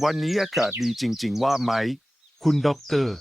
วันนี้อากาศดีจริง ๆ ว่าไหม คุณด็อกเตอร์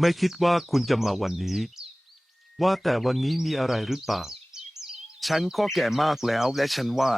ไม่คิดว่าคุณจะมาวันนี้ ว่าแต่วันนี้มีอะไรหรือเปล่า ฉันก็แก่มากแล้วและฉันว่า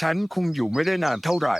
ฉันคงอยู่ไม่ได้นานเท่าไหร่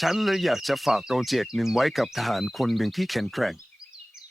ฉันเลยอยากจะฝากโปรเจกต์หนึ่งไว้กับทหารคนหนึ่งที่แข็งแกร่ง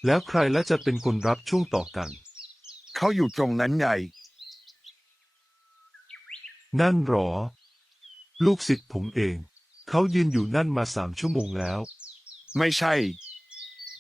แล้วใครและจะเป็นคนรับช่วงต่อกัน เขาอยู่ตรงนั้นไง นั่นหรอ ลูกศิษย์ผมเอง เขายืนอยู่นั่นมาสามชั่วโมงแล้ว ไม่ใช่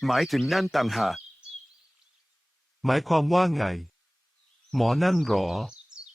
หมายถึงนั่นต่างหากหมายความว่าไง หมอนั่นหรอ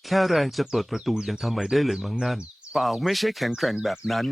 แค่แรงจะเปิดประตูยังทำไมได้เลยมั้งนั่น เปล่าไม่ใช่แข็งแกร่งแบบนั้น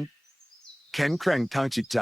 แข็งแกร่งทางจิตใจ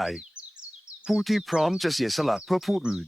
ผู้ที่พร้อมจะเสียสละเพื่อผู้อื่น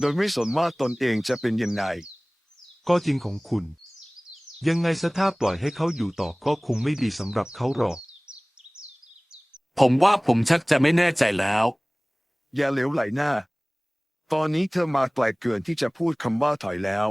โดยไม่สนว่าตนเองจะเป็นยังไงก็จริงของคุณ ยังไงซะถ้าปล่อยให้เขาอยู่ต่อก็คงไม่ดีสำหรับเขาหรอก ผมว่าผมชักจะไม่แน่ใจแล้ว อย่าเหลวไหลหน้า ตอนนี้เธอมาไกลเกินที่จะพูดคำว่าถอยแล้ว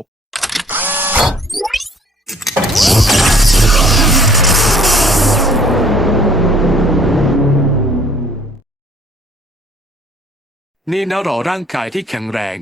นี่นะหรอร่างกายที่แข็งแรง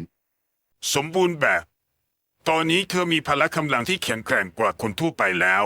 สมบูรณ์แบบ ตอนนี้เธอมีพละกำลังที่แข็งแกร่งกว่าคนทั่วไปแล้ว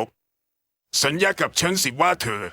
สัญญากับฉันสิว่าเธอ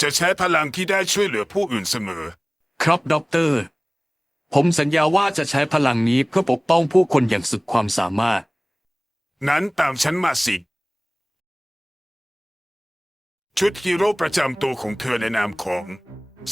จะใช้พลังที่ได้ช่วยเหลือผู้อื่นเสมอ ครับด็อกเตอร์ ผมสัญญาว่าจะใช้พลังนี้เพื่อปกป้องผู้คนอย่างสุดความสามารถ นั้นตามฉันมาสิ ชุดฮีโร่ประจำตัวของเธอในนามของ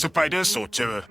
สไปเดอร์โซเจอร์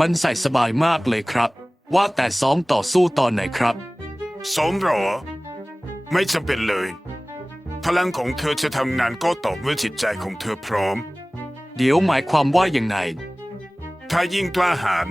มันใส่สบายมากเลยครับ ว่าแต่ซ้อมต่อสู้ตอนไหนครับ ซ้อมหรอ ไม่จำเป็นเลย พลังของเธอจะทำงานก็ต่อเมื่อจิตใจของเธอพร้อม เดี๋ยวหมายความว่าอย่างไงถ้ายิ่งกล้าหาญ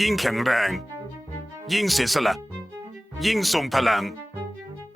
ยิ่งแข็งแรง ยิ่งเสียสละ ยิ่งทรงพลัง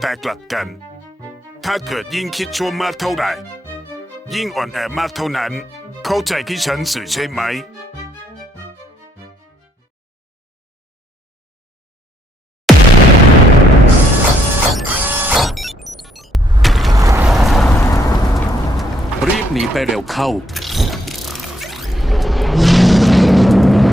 แต่กลับกัน ถ้าเกิดยิ่งคิดชั่วมากเท่าไหร่ ยิ่งอ่อนแอมากเท่านั้น เข้าใจที่ฉันสื่อใช่ไหม ไปเร็วเข้า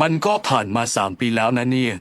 มันก็ผ่านมาสามปีแล้วนะเนี่ย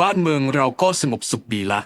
บ้านเมืองเราก็สงบสุขดีละ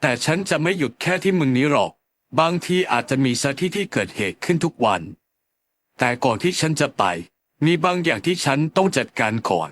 แต่ฉันจะไม่หยุดแค่ที่เมึงนี้หรอก บางทีอาจจะมีสถานที่ที่เกิดเหตุขึ้นทุกวัน แต่ก่อนที่ฉันจะไป มีบางอย่างที่ฉันต้องจัดการก่อน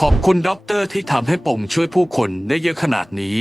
ขอบคุณด็อกเตอร์ที่ทำให้ผมช่วยผู้คนได้เยอะขนาดนี้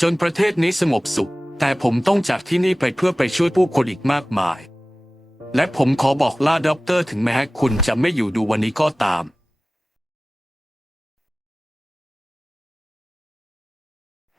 จนประเทศนี้สงบสุข แต่ผมต้องจากที่นี่ไปเพื่อไปช่วยผู้คนอีกมากมาย และผมขอบอกลาด็อกเตอร์ถึงแม้คุณจะไม่อยู่ดูวันนี้ก็ตาม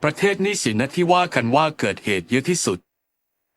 ประเทศนี้สินะที่ว่ากันว่าเกิดเหตุเยอะที่สุด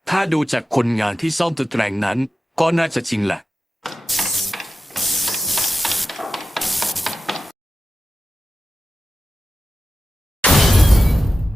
ถ้าดูจากคนงานที่ซ่อมตะแกรงนั้น ก็น่าจะจริงแหละ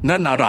นั่นอะไร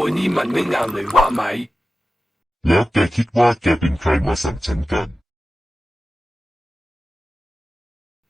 การขโมยนี่มันไม่งามเลยว่าไหม แล้วแกคิดว่าแกเป็นใครมาสั่งฉันกัน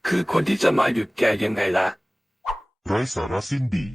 คือคนที่จะมาหยุดแกยังไงล่ะ ไร้สาระสิ้นดี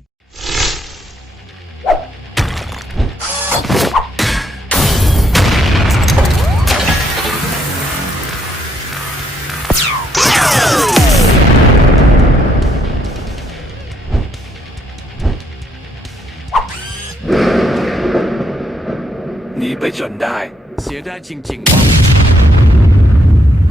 ไปจนได้ เสียดายจริงๆว่า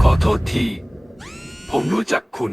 ขอโทษที ผมรู้จักคุณ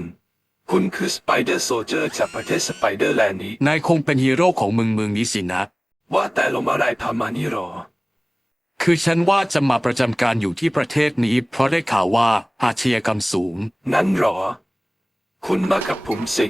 คุณคือสไปเดอร์โซเจอร์จากประเทศสไปเดอร์แลนด์นี้ นายคงเป็นฮีโร่ของเมืองเมืองนี้สินะ ว่าแต่ลงมาอะไรพามานี่หรอ คือฉันว่าจะมาประจำการอยู่ที่ประเทศนี้ เพราะได้ข่าวว่าอาชญากรรมสูง นั้นหรอ คุณมากับผมสิ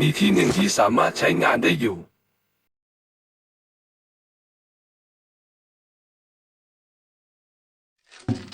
มีที่หนึ่งที่สามารถใช้งานได้อยู่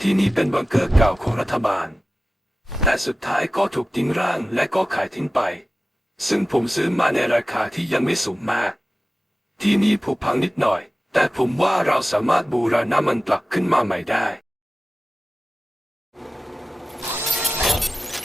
ที่นี่เป็นบังเกอร์เก่าของรัฐบาล แต่สุดท้ายก็ถูกทิ้งร่างและก็ขายทิ้งไป ซึ่งผมซื้อมาในราคาที่ยังไม่สูงมาก ที่นี่ผุพังนิดหน่อย แต่ผมว่าเราสามารถบูรณะมันกลับขึ้นมาใหม่ได้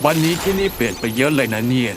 วันนี้ที่นี่เปลี่ยนไปเยอะเลยนะเนี่ย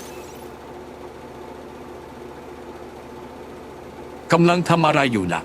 กำลังทำอะไรอยู่นะ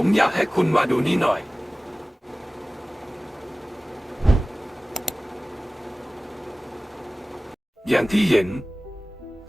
ผมอยากให้คุณมาดูนี่หน่อย อย่างที่เห็น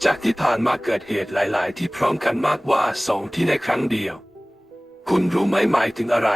จากที่ผ่านมาเกิดเหตุหลาย ๆ ที่พร้อมกันมากกว่าสองที่ในครั้งเดียว คุณรู้ไหมหมายถึงอะไร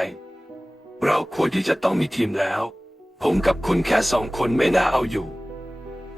เราควรที่จะต้องมีทีมแล้ว ผมกับคุณแค่สองคนไม่น่าเอาอยู่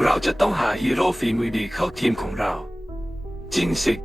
เราจะต้องหาฮีโร่ฝีมือดีเข้าทีมของเรา จริงสิ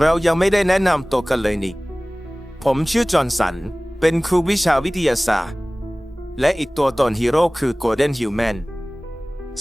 เรายังไม่ได้แนะนำตัวกันเลยนี่ ผมชื่อจอห์นสัน เป็นครูวิชาวิทยาศาสตร์ และอีกตัวตนฮีโร่คือโกลเด้นฮิวแมน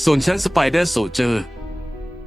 ส่วนฉันสไปเดอร์โซเจอร์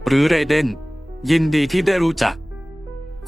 หรือเรเดนยินดีที่ได้รู้จัก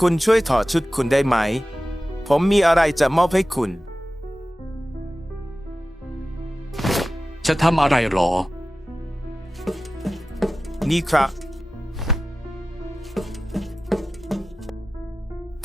คุณช่วยถอดชุดคุณได้ไหม ผมมีอะไรจะมอบให้คุณ จะทำอะไรหรอ นี่ครับ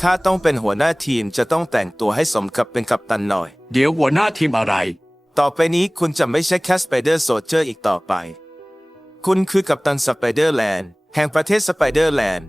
ถ้าต้องเป็นหัวหน้าทีมจะต้องแต่งตัวให้สมกับเป็นกัปตันหน่อย เดี๋ยวหัวหน้าทีมอะไร ต่อไปนี้คุณจะไม่ใช่แค่สไปเดอร์โซเจอร์อีกต่อไป คุณคือกัปตันสไปเดอร์แลนด์แห่งประเทศสไปเดอร์แลนด์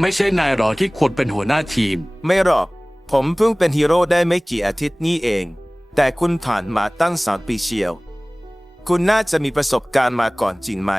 ไม่ใช่นายหรอที่ควรเป็นหัวหน้าทีม ไม่หรอก ผมเพิ่งเป็นฮีโร่ได้ไม่กี่อาทิตย์นี่เอง แต่คุณผ่านมาตั้งสามปีเชียว คุณน่าจะมีประสบการณ์มาก่อนจริงไหม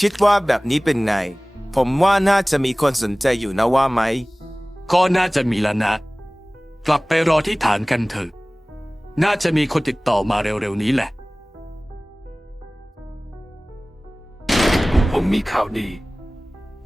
คิดว่าแบบนี้เป็นไง ผมว่าน่าจะมีคนสนใจอยู่นะว่าไหม ก็น่าจะมีแล้วนะ กลับไปรอที่ฐานกันเถอะ น่าจะมีคนติดต่อมาเร็วๆนี้แหละ ผมมีข่าวดี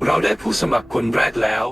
เราได้ผู้สมัครคนแรกแล้ว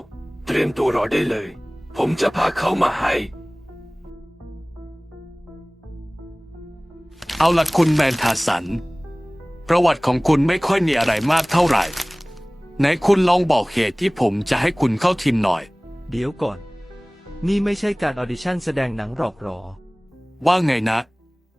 เตรียมตัวรอได้เลย ผมจะพาเขามาให้ เอาละคุณแมนทาสัน ประวัติของคุณไม่ค่อยมีอะไรมากเท่าไหร่ไหนคุณลองบอกเหตุที่ผมจะให้คุณเข้าทีมหน่อย เดี๋ยวก่อน นี่ไม่ใช่การออดิชั่นแสดงหนังหรอกหรอ ว่าไงนะ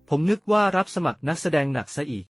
ผมนึกว่ารับสมัครนักแสดงหนักซะอีก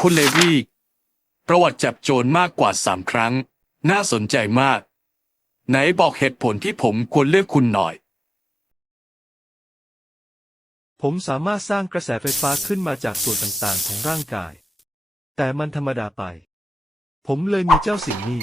คุณเลวี่ประวัติจับโจรมากกว่าสามครั้ง น่าสนใจมาก ไหนบอกเหตุผลที่ผมควรเลือกคุณหน่อย ผมสามารถสร้างกระแสไฟฟ้าขึ้นมาจากส่วนต่างๆ ของร่างกาย แต่มันธรรมดาไป ผมเลยมีเจ้าสิ่งนี้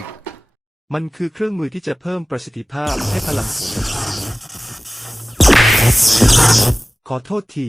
มันคือเครื่องมือที่จะเพิ่มประสิทธิภาพให้พลังผมขอโทษที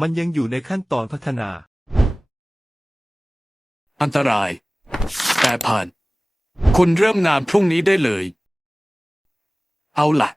มันยังอยู่ในขั้นตอนพัฒนา อันตราย แต่ผ่าน คุณเริ่มงานพรุ่งนี้ได้เลย เอาล่ะ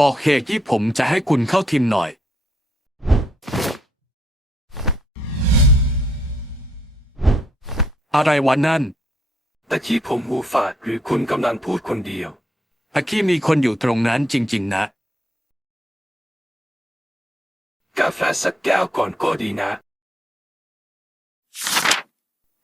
บอกเหตุที่ผมจะให้คุณเข้าทีมหน่อย อะไรวะนั่นตะกี้ผมหูฝาดหรือคุณกำลังพูดคนเดียวอาคีมีคนอยู่ตรงนั้นจริง ๆ นะ กาแฟสักแก้วก่อนก็ดีนะ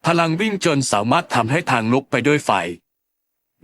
พลังวิ่งจนสามารถทำให้ทางลุกไปด้วยไฟ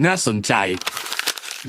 น่าสนใจ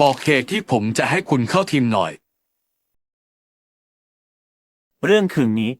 บอกเหตุที่ผมจะให้คุณเข้าทีมหน่อย เรื่องคืนนี้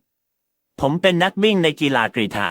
ผมเป็นนักวิ่งในกีฬากรีฑา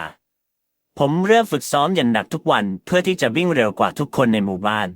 ผมเริ่มฝึกซ้อมอย่างหนักทุกวันเพื่อที่จะวิ่งเร็วกว่าทุกคนในหมู่บ้าน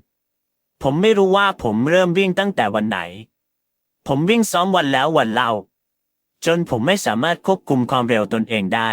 ผมไม่รู้ว่าผมเริ่มวิ่งตั้งแต่วันไหน ผมวิ่งซ้อมวันแล้ววันเล่า จนผมไม่สามารถควบคุมความเร็วตนเองได้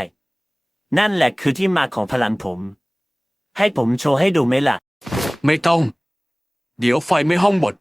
นั่นแหละคือที่มาของพลังผม ให้ผมโชว์ให้ดูไหมล่ะ ไม่ต้อง เดี๋ยวไฟไม่ห้องหมด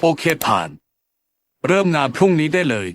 โอเคผ่าน เริ่มงานพรุ่งนี้ได้เลย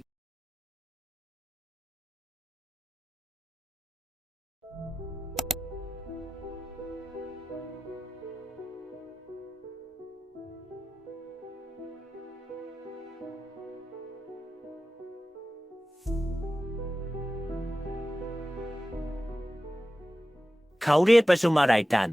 เขาเรียกประชุมอะไรกัน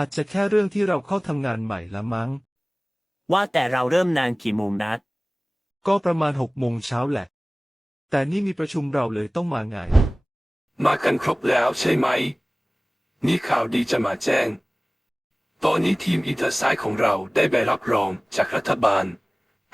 อาจจะแค่เรื่องที่เราเข้าทำงานใหม่ละมั้ง ว่าแต่เราเริ่มนานกี่โมงนัด ก็ประมาณหกโมงเช้าแหละ แต่นี่มีประชุมเราเลยต้องมาไง มากันครบแล้วใช่ไหม นี่ข่าวดีจะมาแจ้ง ตอนนี้ทีมอินเตอร์ไซด์ของเราได้ใบรับรองจากรัฐบาล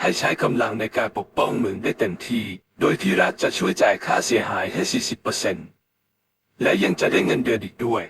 ให้ใช้กำลังในการปกป้องเมืองได้เต็มที่ โดยที่รัฐจะช่วยจ่ายค่าเสียหายให้ 40%และยังจะได้เงินเดือนอีกด้วย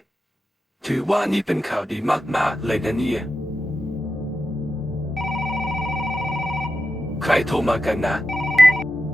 ถือว่านี่เป็นข่าวดีมากๆเลยนะเนี่ย ใครโทรมากันนะ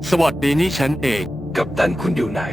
สวัสดีนี่ฉันเอง กับตันคุณอยู่ไหน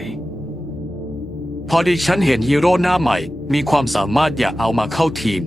พอดีฉันเห็นฮีโร่หน้าใหม่ มีความสามารถอยากเอามาเข้าทีม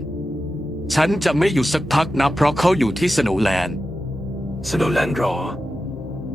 ฉันจะไม่อยู่สักพักนะ เพราะเขาอยู่ที่สโนว์แลนด์ สโนว์แลนด์หรอ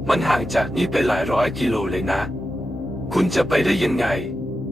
มันห่างจากนี่ไปหลายร้อยกิโลเลยนะ คุณจะไปได้ยังไง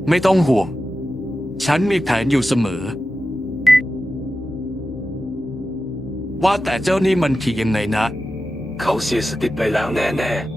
ไม่ต้องห่วง ฉันมีแผนอยู่เสมอ ว่าแต่เจ้านี่มันขี่ยังไงนะ เขาเสียสติไปแล้วแน่ๆ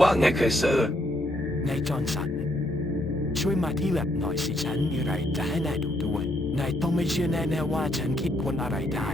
ว่าไงเคยเซอร์นายจอห์นสัน ช่วยมาที่แลบหน่อยสิฉันมีอะไรจะให้นายดูด้วย นายต้องไม่เชื่อแน่ๆว่าฉันคิดคนอะไรได้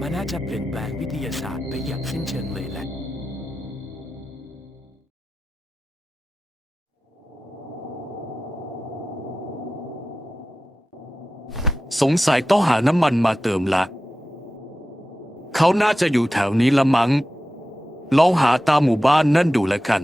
มันน่าจะเปลี่ยนแปลงวิทยาศาสตร์ไปอย่างสิ้นเชิงเลยแหละ สงสัยต้องหาน้ำมันมาเติมละ เขาน่าจะอยู่แถวนี้ละมัง้งลองหาตามหมู่บ้านนั่นดูแล้วกัน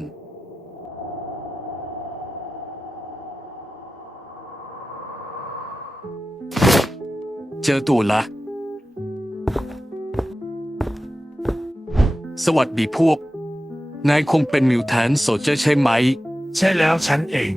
เจอตัวละ สวัสดีพวก นายคงเป็นมิวแทนโซเจอร์ใช่ไหม ใช่แล้วฉันเอง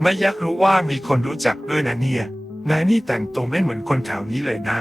ไม่อยากรู้ว่ามีคนรู้จักด้วยนะเนี่ย นายนี่แต่งตัวไม่เหมือนคนแถวนี้เลยนะ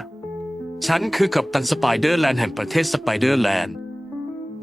ฉันคือกัปตันสไปเดอร์แลนด์แห่งประเทศสไปเดอร์แลนด์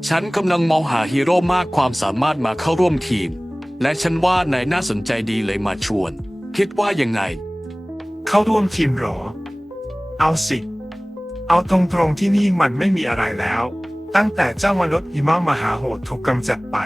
ฉันกำลังมองหาฮีโร่มากความสามารถมาเข้าร่วมทีม และฉันว่านายน่าสนใจดีเลยมาชวน คิดว่ายังไง เข้าร่วมทีมหรอ เอาสิ เอาตรงๆที่นี่มันไม่มีอะไรแล้ว ตั้งแต่เจ้ามนุษย์หิมะมหาโหดถูกกำจัดไป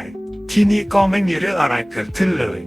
ที่นี่ก็ไม่มีเรื่องอะไรเกิดขึ้นเลย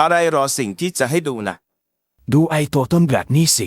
อะไรรอสิ่งที่จะให้ดูนะดูไอตัวต้นแบบนี้สิ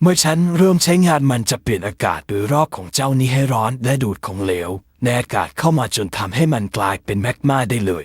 เมื่อฉันเริ่มใช้งานมันจะเปลี่ยนอากาศโดยรอบของเจ้านี้ให้ร้อนและดูดของเหลวในอากาศเข้ามาจนทำให้มันกลายเป็นแมกมาได้เลย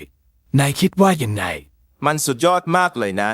นายคิดว่ายังไงมันสุดยอดมากเลยนะ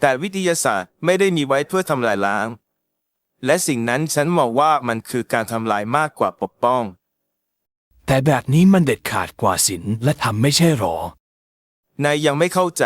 แต่วิทยาศาสตร์ไม่ได้มีไว้เพื่อทำลายล้าง และสิ่งนั้นฉันมองว่ามันคือการทำลายมากกว่าปกป้อง แต่แบบนี้มันเด็ดขาดกว่าศิลและทำไม่ใช่หรอ นายยังไม่เข้าใจ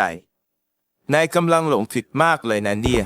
นายกำลังหลงผิดมากเลยนะเนี่ย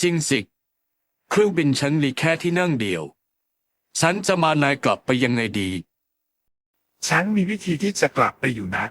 จริงสิ เครื่องบินฉันมีแค่ที่นั่งเดียว ฉันจะมานายกลับไปยังไงดี ฉันมีวิธีที่จะกลับไปอยู่นะ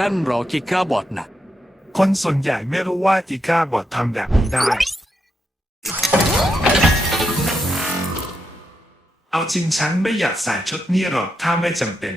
นั่นรอกิก้าบอดนะคนส่วนใหญ่ไม่รู้ว่าอีก้าบอดทำแบบนี้ได้ เอาจริงฉันไม่อยากใส่ชุดนี้หรอกถ้าไม่จำเป็น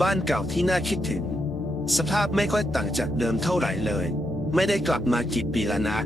บ้านเก่าที่น่าคิดถึง สภาพไม่ค่อยต่างจากเดิมเท่าไหร่เลย ไม่ได้กลับมากี่ปีแล้วนะ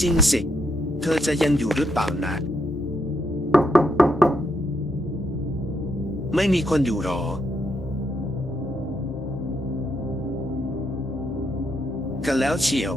จริงสิ เธอจะยังอยู่หรือเปล่านะ ไม่มีคนอยู่หรอ กันแล้วเชียว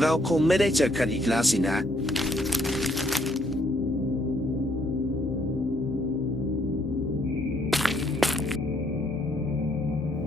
เราคงไม่ได้เจอกันอีกแล้วสินะ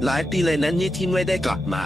หลายปีเลยนั้นนี่ที่ไม่ได้กลับมา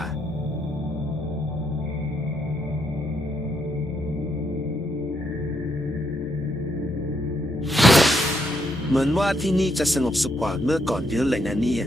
เหมือนว่าที่นี่จะสงบสุขกว่าเมื่อก่อนเยอะเลยนะเนี่ย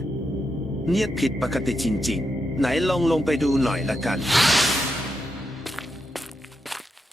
เงียบผิดปกติจริงๆ ไหนลองลงไปดูหน่อยละกัน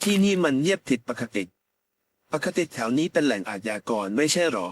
ที่นี่มันเงียบผิดปกติ ปกติแถวนี้เป็นแหล่งอาชญากรไม่ใช่หรอ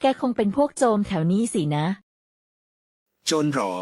แกคงเป็นพวกโจมแถวนี้สินะ โจรหรอ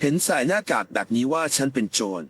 เห็นใส่หน้ากากแบบนี้ว่าฉันเป็นโจร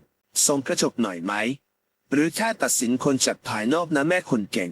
ส่องกระจกหน่อยไหม หรือแค่ตัดสินคนจากภายนอกนะแม่คนเก่ง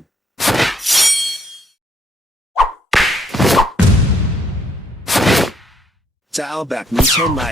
จะเอาแบบนี้ใช่ไหม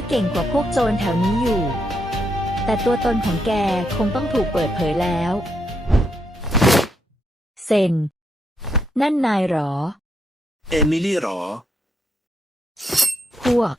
ว่าเก่งกว่าพวกโจรแถวนี้อยู่ แต่ตัวตนของแกคงต้องถูกเปิดเผยแล้ว เซน นั่นนายหรอ เอมิลี่หรอ พวก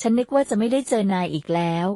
ฉันนึกว่าจะไม่ได้เจอนายอีกแล้ว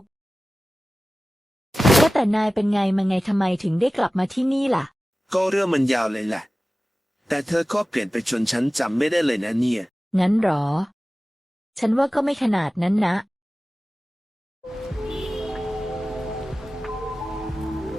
ว่าแต่นายเป็นไงมาไงทำไมถึงได้กลับมาที่นี่ล่ะ ก็เรื่องมันยาวเลยแหละ แต่เธอก็เปลี่ยนไปจนฉันจำไม่ได้เลยนะเนี่ย งั้นหรอ ฉันว่าก็ไม่ขนาดนั้นนะ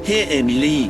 เฮ้เอมิลี่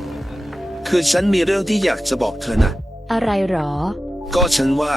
คือฉันมีเรื่องที่อยากจะบอกเธอนะ อะไรหรอ ก็ฉันว่า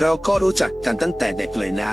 เราก็รู้จักกันตั้งแต่เด็กเลยนะ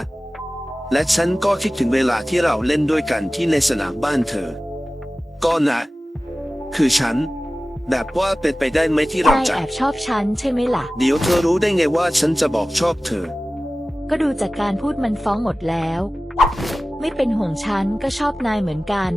และฉันก็คิดถึงเวลาที่เราเล่นด้วยกันที่ในสนามบ้านเธอ ก็นะ คือฉัน แบบว่าเป็นไปได้ไหมที่เรานายจะ แอบชอบฉันใช่ไหมล่ะ เดี๋ยวเธอรู้ได้ไงว่าฉันจะบอกชอบเธอ ก็ดูจากการพูดมันฟ้องหมดแล้ว ไม่เป็นห่วงฉันก็ชอบนายเหมือนกัน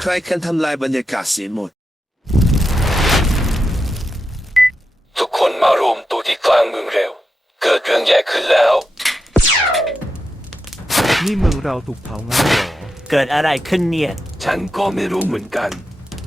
ใครกันทำลายบรรยากาศเสียหมด ทุกคนมารวมตัวที่กลางเมืองเร็ว เกิดเรื่องใหญ่ขึ้นแล้ว นี่เมืองเราถูกเผางั้นหรอ เกิดอะไรขึ้นเนี่ย ฉันก็ไม่รู้เหมือนกัน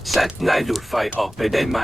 แซดนายดูดไฟออกไปได้ไหม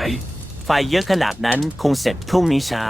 ไฟเยอะขนาดนั้นคงเสร็จพรุ่งนี้เช้า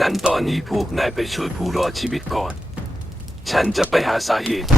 นั้นตอนนี้พวกนายไปช่วยผู้รอดชีวิตก่อน ฉันจะไปหาสาเหตุ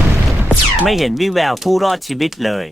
ไม่เห็นวิแววผู้รอดชีวิตเลย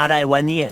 อะไรวะเนี่ย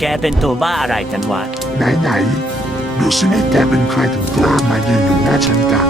แกเป็นตัวบ้าอะไรกันวะ ไหนไหนๆดูซิว่าแกเป็นใครถึงกล้ามายืนอยู่หน้าฉันกัน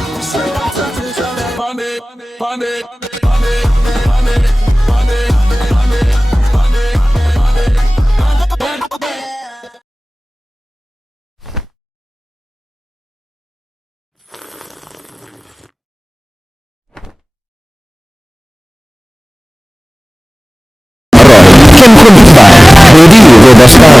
เ